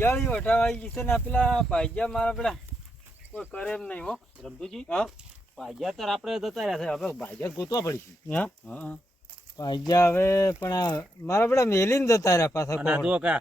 વરિયાળી વટાવાઈ ગઈ છે ને પેલા ભાઈજા મારા પેલા કોઈ કરે એમ નહીં હો. રમતુજી? હા? ભાઈજા તો આપણે જતા રહ્યા છે. હવે ભાઈજા ગોતવા પડી હા? હા. ભાઈજા હવે પણ આ મારા પેલા મેલીને જતા રહ્યા પાછા. જુઓ કે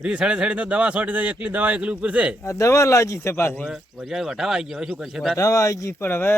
રી સડે સડી તો દવા છોડી જાય એકલી દવા એકલી ઉપર છે. આ દવા લાગી છે પાછી. વરિયાળી વટાવા આવી ગયા શું કરશે? વટાવા આવી ગઈ પણ હવે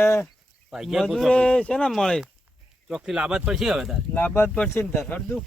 ભાઈજા ગોતવા છે ને મળે. ચોખ્ખી લાભત પડશે હવે તાર. લાભાત પડશે ને તાર હરદું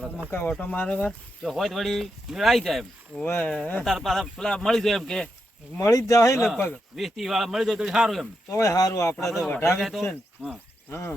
મકા ઓટો મારે વાર. જો હોય તો વળી મેળ જાય એમ. ઓય. તાર પાછા પેલા મળી જાય એમ કે. મળી જ જાય લગભગ. વીસ ત્રીસ વાળા મળી જાય તો સારું એમ. તો સારું આપણે તો વધારે તો- છે ને. હા. હા.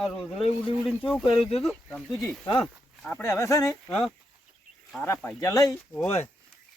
આ રોજડે ઉડી ઉડીને કેવું કર્યું હતું તું? રમતુજી હા. આપણે હવે છે ને હા. સારા પૈસા લઈ ઓય.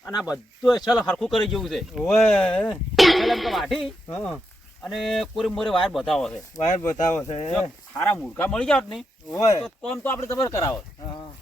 અને આ બધું ચલ હરખું કરી જેવું છે. ચલ એમ તો વાઢી. હા. અને કોરી મોરે વાયર બતાવો છે. વાયર બતાવો છે સારા મૂર્ખા મળી જાવ ને હોય. તો કોમ તો આપણે ખબર કરાવો. હા.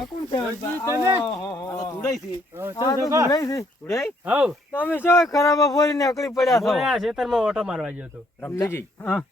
આ કોણ છે? તમે? આ- આ- આ તો આ- ધૂળાઈ છે. આ તો ધૂળાઈ છે. ધૂળાઈ? હવ. તમે શું ખરાબ ફોરી નીકળી પડ્યા છો? મોયા ખેતરમાં ઓટો મારવા ગયો હતો. રમતુજી હા.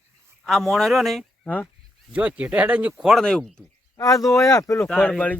આ મોણ રહ્યો ને જો ચેટે હેડે ને ખોળ નહીં ઉગતું. આ દોયા પેલું ખોડ. બળી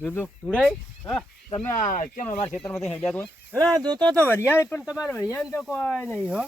જુદું. ધૂળાઈ? હા. તમે આ કેમ અમારા ખેતરમાંથી હેડ્યા તો જોતો તો વરિયાળી પણ તમારે વરિયાળી તો કોઈ નહીં હો.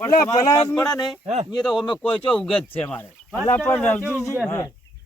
પણ ભલા પડે ને હા. તો અમે કોઈ ચો ઉગે જ છે અમારે. અલા પણ રવજીજી.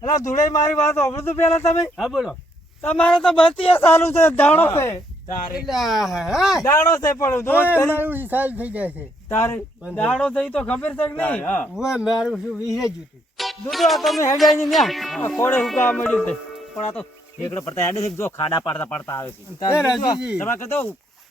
કેવું છે? મારી વાત સાંભળો તો પેલા તમે. હા બોલો. તમારે તો બત્તી ચાલુ છે દાણો છે. તારે. છે પણ થઈ જાય છે. તારે દાણો થઈ તો ખબર છે કે નહીં? હું મારું શું વિહે જ દૂધો તમે હેડાઈ ને ન્યા. આ હુકા મળ્યું છે. પણ આ તો ઠેકડો પડતા હેડે જો ખાડા પાડતા પાડતા આવે છે. તમારે કહેતો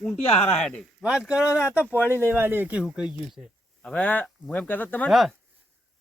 ઊંટિયા હારા હેડે. વાત કરો આ તો પાણી લેવા લે કે હુકાઈ ગયું છે. હવે હું એમ કહેતો તમે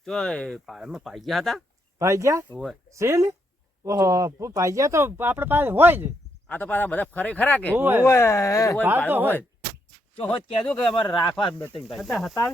જો એ પાઈ હતા. ભાઈજા ઓય. છે ને ઓહો ભાઈજા તો આપણે પાસે હોય જ. આ તો પાછા બધા ફરે ખરા કે? ઓય. હોય તો હોય. હોય. જો. હોય કહેજો કે અમારે રાખવા જ નથી ભાઈ. હતા હતા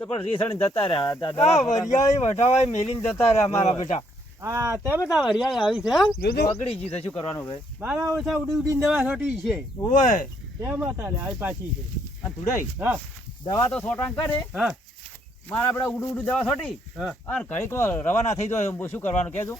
તો પણ રીસણ જતા રહ્યા દાદા વરિયાળી વઢાવાય મેલીને જતા રહ્યા અમારા. બેટા. આ તે બધા હરિયાળી આવી છે એમ બગડી ગઈ છે શું કરવાનું હવે મારા ઓછા ઉડી ઉડીને દવા છોટી છે. ઓવે. તેમાં તાલે આવી પાછી છે. આ ધુડાઈ? હા. દવા તો છોટાણ કરે. હા. મારા આપડે ઉડું ઉડું દવા છોટી. હા. અને ઘડીક રવાના થઈ જાય શું કરવાનું કેજો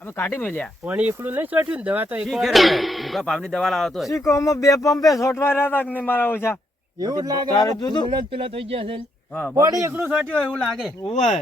અમે કાઢી મેલ્યા. પાણી એકલું નહીં છોટ્યું ને? દવા તો ભૂખા ભાવની દવા લાવો શીખો બે પંપે છોટવા રહ્યા હતા કે નહીં મારા ઓછા? એવું જ લાગે આ જુદું? પેલા થઈ ગયા છે ને. પાણી એકલું છોટ્યું હોય એવું લાગે. ઓવે.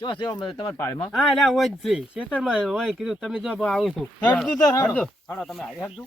જો છે આમ તમારા પાળમાં. હા એટલે હોય જ છે. ખેતરમાં હોય કીધું તમે જો આવું છું. હેડતું તો હેડો. હળદો. તમે આવી હાલજો.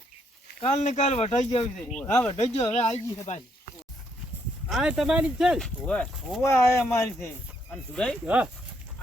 કાલ ને કાલ વટાઈ ગયો છે. હા ગયો હવે આવી ગઈ છે પાછી. હા એ તમારી છે? ઓવે. ઓવે આ અમારી છે. અને સુરાઈ હા.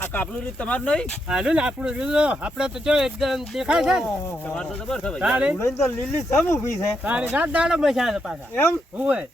આ કાપલું રીત તમારું નહીં? હાલો ને આપણું રીલો આપણે તો જો એકદમ દેખાય છે. તમારે તો જબર છે ભાઈ. તો લીલી સમ ઊભી છે. તારે રાત દાડો મજા છે પાછા. એમ? હોય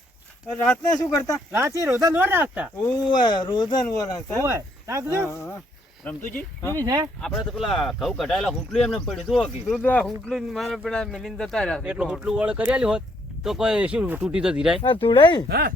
રાતના શું કરતા? રાતે રોજન નો રાખતા. ઓવે રોજન વો રાખતા. હોય રાખજો. હા. રમતુજી? કેવી છે? આપણે તો પેલા ઘઉં કઢાયેલા હુટલું એમને પડ્યું જુઓ કે. દૂધ હુટલું ને મારા પેલા મેલીને જતા રહ્યા એટલું હુટલું વળ કર્યાલી હોત તો કોઈ શું તૂટી તો ધીરાય? આ ધૂળાઈ હા.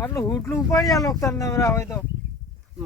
આટલું હુટલું ઉપાડ્યા લોકો તને નવરા હોય તો.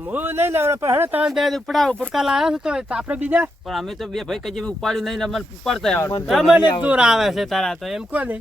હું નહીં નવરા પણ હવે તમે બે ઉપડા ઉપડકા લાવ્યા છો તો આપણે બીજા? પણ અમે તો બે ભાઈ કઈ ઉપાડ્યું નહીં અમને ઉપાડતા આવે મને દૂર આવે છે તારા તો એમ કોને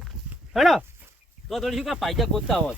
હેડો. તો થોડી શું કે પાયજા ગોતતા હોત?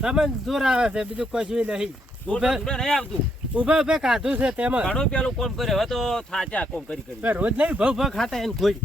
તમને દૂર આવે છે બીજું કશું નહીં. ઉભે નહીં આવતું. ઉભે ઉભે ખાધું છે તેમાં ઘણું પેલું કોમ કરે હવે તો થાચા કોમ કરી કરી. રોજ નહીં ભાવ ભાવ ખાતા એને કોઈ.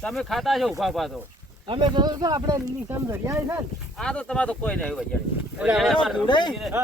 તમે ખાતા છો ઊભા ઊભા તો. અમે તો આપણે લીલી સમજ્યા છે ને? આ તો તમારે તો કોઈ નહીં હોય એટલે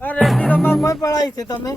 આ રેતી તમારે મોય પડાઈ છે તમે?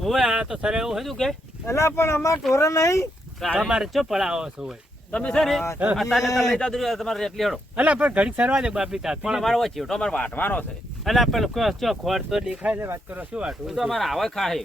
હોય આ તો સર એવું હતું કે? એલા પણ અમાર ટોરે નહીં. તમારે ચો પડાવો છો હોય? તમે છે ને? હા, અત્યારે તો લઈ તો તમારે રેટલી હડો અલા પણ ઘડી સરવા દે બાપી તા પણ અમારો ચેવટો અમારે વાટવાનો છે. એટલે કો ચો ખોર તો દેખાય છે વાત કરો શું એ તો અમારે આવે ખાય.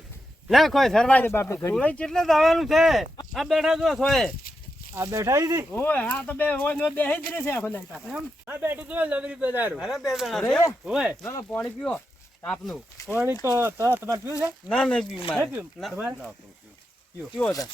ના કોઈ સરવા દે બાપી ઘડી કેટલે દાવાનું છે? આ બેઠા જો સોય આ બેઠાઈ છે ઓય આ તો બે હોય નો બે જ રહેશે આખો નાઈ પાસે એમ? આ બેઠું જો લવરી બજારું અરે બે જણા. છે? હોય ના ના પાણી પીવો તાપનું. પાણી તો તો તમારે પીવું છે? ના નહીં પીવું મારે. નહીં પીવું? તમારે? પીવો તા.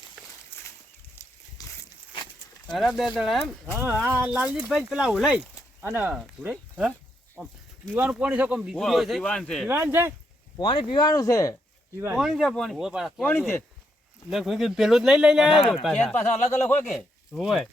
અરે બે જણા એમ? હા આ લાલજીભાઈ પેલા ઉલાઈ અને સુરે હા? પીવાનું પાણી છે? કોમ બીજું હોય છે? પીવાનું છે. પાણી પીવાનું છે. પીવાનું. પાણી છે પાણી? પાણી છે? પેલું જ નહીં લઈને આવ્યો પાછા અલગ અલગ હોય કે? હોય.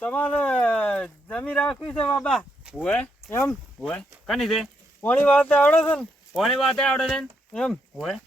તમારે જમી રાખવી છે બાબા? હોય? એમ? હોય? કની છે? પાણી વાળતે આવડે છે ને? કોની વાતે આવડે છે એમ? હોય?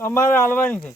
અમારે હાલવાની છે.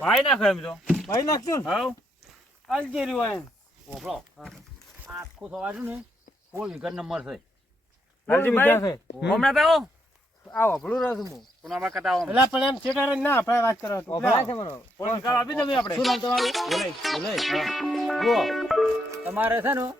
ભાઈ નાખો એમ તો. ભાઈ નાખશું ને? હવ. આલજેરી હોય એમ. ઓપડો આખું થવાડ્યું ને? ફોર વિકેટ નંબર છે. હમણાં તો આ વભળું રહ્યો છું હું. પણ આમાં આવો. એટલે પણ એમ શેઠારે ના આપણે વાત કરો તો. વભળાય છે મને. ફોન કાલ આપી દઉં આપણે. શું નામ તમારું? બોલે જુઓ. તમારે છે ને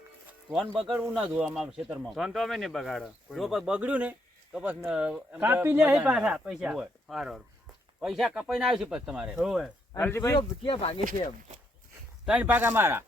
ફોન બગડવું ના જોવા આમ ખેતરમાં. ફોન તો અમે નહીં બગાડો. જો પછી બગડ્યું ને તો પછી એમ કાપી લે પાછા પૈસા. હોય. સારું પૈસા કપાઈને આવશે પછી તમારે. લાલજીભાઈ? કયો- કયો ભાગે છે એમ? ત્રણ ભાગ અમારા.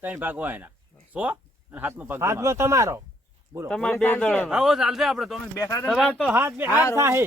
ત્રણ ભાગ હોય એના. સો? અને હાથમાં ભાગ હાથમાં તમારો. તમારો બોલો તમારે બે દળો. આવો ચાલશે આપણે તો બેઠા તમારે તો હાથ બે હાથ થાહે.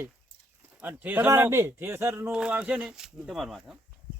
અને તમારા બે. થેસરનું આવશે ને એ તમારા માથે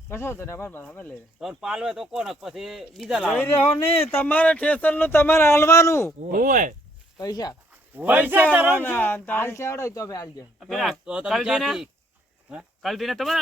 કશો વાંધો નહીં, માથે અમે લઈ લઈએ. પાલવે તો કોણ પછી બીજા લઈ રહ્યો નહીં, તમારે ઠેસરનું તમારે હાલવાનું હોવે. પૈસા પૈસા તારા હાલવાના. અને તારે હાલશે આવડે તો અમે હાલજે. પેલા તો તમે કલજીના? ક્યાંથી? કલટીને તમારે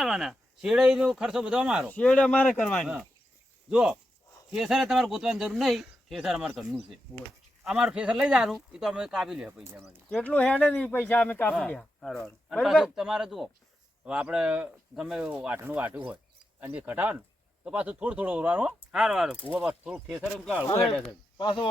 ખર્ચો બધો અમારો શેડ અમારે કરવાનો જો થેસર તમારે ગોતવાની જરૂર નહીં થેસર અમારે ઘરનું છે અમારું ફેસર લઈ જવાનું એ તો અમે કાપી લે પૈસા અમારી કેટલું હેડે ને પૈસા અમે કાપી લે બરાબર. તમારે જુઓ હવે આપણે ગમે એવું વાટનું વાટું હોય અને જે ને તો પાછું થોડું થોડું ઉરવાનું હો. સારું સારું ઊભો પાછું થોડું ફેસર એમ કે હેડે છે. પાછો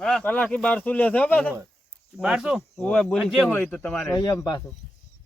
હા. કલાકી બારસો લેશે હો. બારસો? હોવે, બોલી જે હોય તો તમારે. એમ પાછું.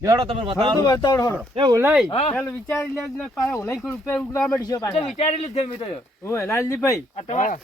લેવડો તમે ફરતું બતાવો હળો. એ ઓલાઈ, હા. વિચારી લે ને પાછા ઓલાઈ કોઈ ઉપર ઉગવા મળશે પાછા. વિચારેલી જ છે મેં તો હોવે, લાલજીભાઈ. આ તમારે હા.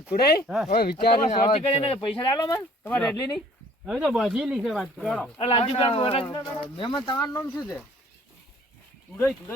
ટુડે હા. હવે વિચારીને તમારે આવા જ કરીને પૈસા લાલો મને? તમારે રેડલી નહીં? હવે તો બધી છે વાત કરો. આ લાલજીભાઈ વરસ ના આ તમારું નામ શું છે?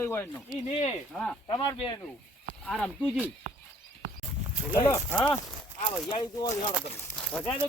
હોય. ઈ ને. હા. તમાર બેનું. આ રમતુજી ચલો. હા. આ તમે. બધા તો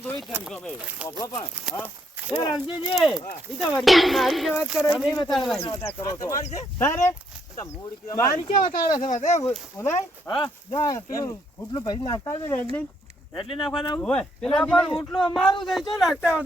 અમે ઓભળો પણ. બધા તો જા, ને હો.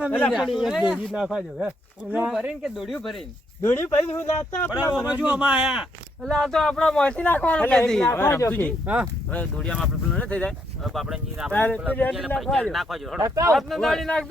તમે પેલા લ્યા. પેલી એક દોરી નાખવા દો, હે. ઉટલું ભરીને કે દોડ્યું ભરીને? દોરી ભરી હું નાખતા પણ આપણા આમાં જો આમાં આયા. એટલે આ તો આપણા મોંથી નાખવાનું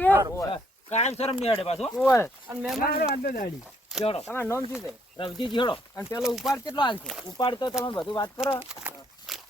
નાખવા હા. જો દાડી. કાયમ શરમ નહીં હડે પાછો ઓય. અને મહેમાન હાથ તો જોડો તમારું નામ શું છે રવજીજી જોડો અને પેલો ઉપાડ કેટલો હાલ છે ઉપાડ તો તમે બધું વાત કરો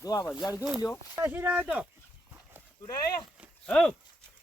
જો આ વરિયાળી જોઈ લો પાછી રહ્યો તો. ટુડે હઉ.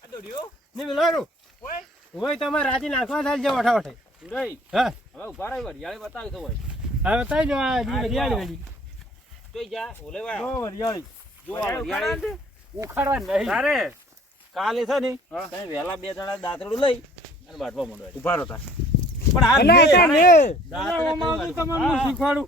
આ દોડ્યો ને બોલાવાનું. ઓય હોય તમે રાજી નાખવા થાય છે વઠાવઠે. ચૂડાઈ હા. હવે ઊભા રહી વરિયાળી બતાવી તો હોય હવે બતાવી જો આ જી વરિયાળી વળી. તો જા ઓલે વાય જો વરિયાળી. જો વરિયાળી ઉખાડવા નહીં તારે કાલે છે ને. તમે બે જણા દાંતરડું લઈ અને બાટવા માંડવા ઊભા રહો પણ આ તો વાળું? તમને હું. શીખવાડું.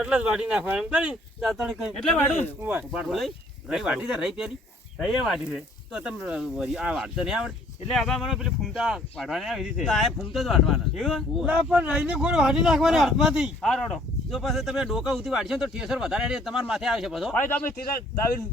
એટલે જ વાટી નાખવાનું એમ કરી દાંતણ કઈ એટલે વાડું ઊભા બોલાઈ? રહી. વાટી છે રહી પેલી. રહી એ વાડી છે તો તમે આ આ વાટતો નહીં આવડતી. એટલે આબા મને પેલી ફૂમતા વાઢવાની આવી છે તો આ ફૂમતા જ વાટવાના એવું ના પણ રહીને ગોળ વાટી નાખવાની હાથમાંથી. હા રોડો. જો પાછો તમે ડોકા ઉધી વાટશો તો ઠેસર વધારે તમારા માથે આવશે બધો ભાઈ તમે સીધા દાવીને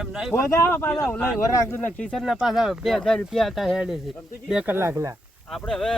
એમ નહીં ખોદાવા પાછા ઓલાઈ વરાગના કિશનના પાછા બે હજાર રૂપિયા હતા હેડે છે બે કલાક કલાકના. આપણે હવે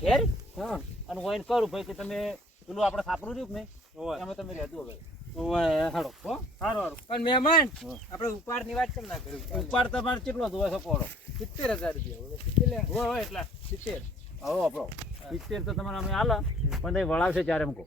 ફેર અને હું કરું ભાઈ કે તમે પેલું આપણે સાપરું રહ્યું કે નહીં? એમાં તમે રહેતું હવે. ઓય, હાલો. હો? સારું સારું પણ મહેમાન. આપણે ઉપાડની વાત કેમ ના કરી? ઉપાડ તમારે કેટલો જોવે છે પોળો? સિત્તેર હજાર રૂપિયા હોય એટલા. સિત્તેર. હવે આપણો સિત્તેર તો તમારે અમે આલા. પણ વળાવશે ત્યારે એમ કહો?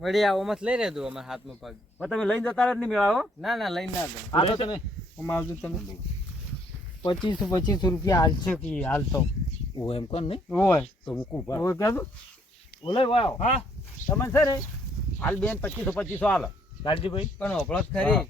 વળી આ ઓમત લઈ રહેજો અમાર હાથમાં પગ. પણ તમે લઈને જતા રહો જ નહીં મેળાવો ના ના લઈને ના દો આ તો તમે. હું આવજો તમે પચીસો પચીસો રૂપિયા હાલશે કે હાલતો. ઓ એમ કોણ નહીં? હોય તો મૂકું પર ઓય કહેતો ઓલે વાવ. હા. તમે છે ને હાલ બેન પચીસો પચીસો હાલો. લાલજીભાઈ પણ ઓપળસ ખરી.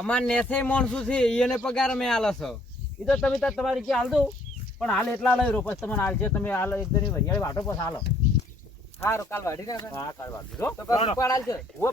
અમાર નેસે માણસું છે એને પગાર અમે હાલ છો. એ તો તમે તાર તમારી કે હાલ દો પણ હાલ એટલા લઈ રહો પછી તમને હાલ છે તમે હાલ એક દિન વરિયાળી વાટો પછી હાલો. હારું કાલ હા તો પછી ઉપાડ ઓ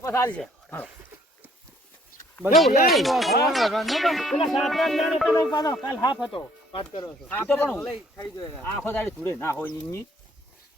પછી ચૂડે ના હોયની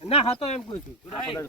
ના હતો એમ કહું છું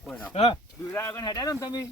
કોઈ ના હોય. હા દુડા આગળ હેડ્યા ને તમે?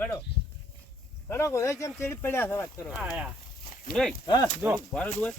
હેડો. હેડો કેમ ચેડી પડ્યા છે? વાત કરો. નહીં. હા જો. ભારત હોય.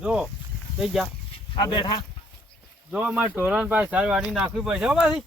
જો થઈ ગયા આ બેઠા. જો અમારે ઢોરણ પાસે સારી વાટી નાખવી પડશે હો પાછી.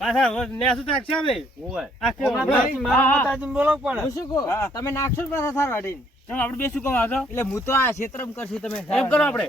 પાછા નેસુ તાકશે અમે ઓય આખી હમણાં હમણાં- પાછી મારા હા. માતાજીને બોલવું પડે હું શું કહું? તમે નાખશો પાછા સાર વાટીને ચાલો આપણે બે શું કહો આગળ એટલે હું તો આ ક્ષેત્રમાં કરશું તમે એમ કરો આપણે.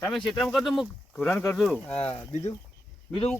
તમે ક્ષેત્રમાં કરજો હું ધોરણ કરજો. હા બીજું? બીજું?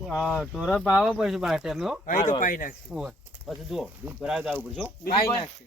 ઢોરણ પાવો પડશે બાર ટાઈમે હો. તો પાઈ નાખશું. પછી જુઓ દૂધ ભરાવે પડશે? નાખશે.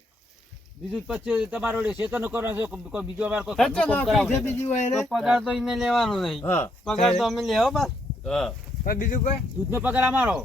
બીજું પછી તમારો ઓલી શેતરનું કરવાનું છે કોઈ- બીજો અમારે કોઈ ખર્ચો ના કરાવવું છે છે. હોય પગાર તો એને લેવાનો નહીં. પગાર તો અમે લેવો બસ. હા. બીજું કોઈ? દૂધ નો પગાર અમારો.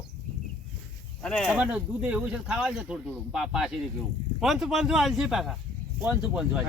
અને તમને દૂધ એવું છે ખાવા ખાવાનું છે થોડું થોડું પા- પાછી રીતે કેવું પાંચસો પાંચસો હાલશે પાછા પાંચસો પાંચસો છે.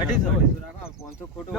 પાંચસો ખોટું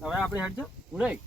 હવે આપણે હટજો. ઉડાય.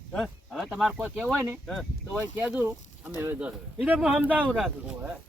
હવે તમારે કોઈ કેવું હોય ને તો હોય કહેજો. અમે હવે દસ એટલે તો હું સમજાવું રાખું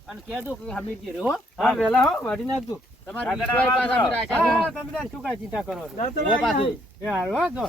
અને કહેજો કે હમીરજી રહ્યો હો. હા વેલા હો વાટી નાખજો. તમારે વિશ્વાસ પાછા અમે રાખ્યા હા તમે શું કાંઈ ચિંતા કરો છો? ના પાછું. એ હારું હો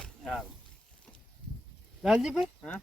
લાલજીભાઈ? હા?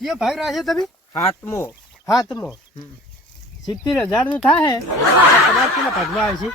કયો ભાગ રાખે તમે? હાથમો. હાથમો. સિત્તેર હજારનું થાય તમારે કેટલા ભાગમાં આવશે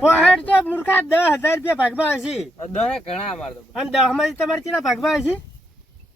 પોહેડ તો મૂર્ખા દસ હજાર રૂપિયા ભાગમાં આવશે દરે ઘણા અમારે તો. અને દસમાંથી તમારે કેટલા ભાગમાં આવશે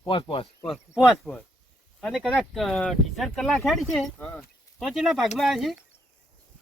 પોસ પોસ. પોચ પોચ અને કદાચ ટીચર કલાક હેડ છે. તો કેટલા ભાગમાં આવશે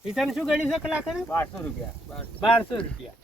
ટીચર શું ગણ્યું છે કલાક બારસો રૂપિયા. બારસો. રૂપિયા.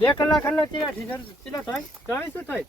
બે કલાક નો કેટલા ટીચર કેટલા થાય ચોવીસો થાય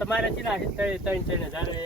તમારે કેટલા ત્રણ ત્રણ હજાર એ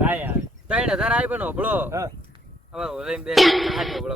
લાય આવે. ત્રણ હજાર આવી પણ બે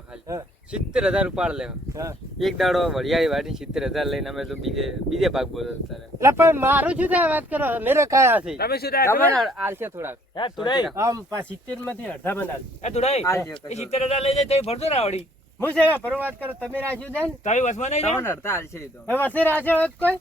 ખાલી. સિત્તેર હજાર ઉપાડ લેવા હા. એક દાડો વડિયાળી વાટી સિત્તેર હજાર લઈને અમે તો બીજે બીજે ભાગ બોલો તારે. એટલે પણ મારું શું થાય? વાત કરો. મેરે કયા છે? તમે શું થાય? તમારે આલશે થોડાક. હે તુડાઈ આમ પા સિત્તેરમાંથી અડધા તુડાઈ આલજો સિત્તેર હજાર લઈ જાય તો ભરતો ના આવડી. હું છે વાત કરો તમે રાખ્યું છે ને? તારી વસમાં નહીં તમને અડધા આલશે તો. હવે વસે રાખ્યો હોત કોઈ?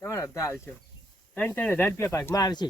તમને અડધા આલશે ત્રણ ત્રણ હજાર રૂપિયા ભાગમાં આવશે.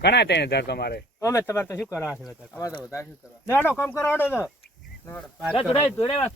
ઘણા ત્રણ હજાર તમારે? અમે તમારે તો શું કરવા છે અમારે તો વધારે શું કરવા? દાડો કામ તો. વાત કરો.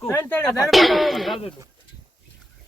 ત્રણ ત્રણ હજાર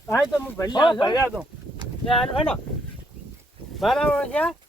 હા તો હું ભરી આવું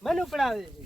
મને ઉપડાવે છે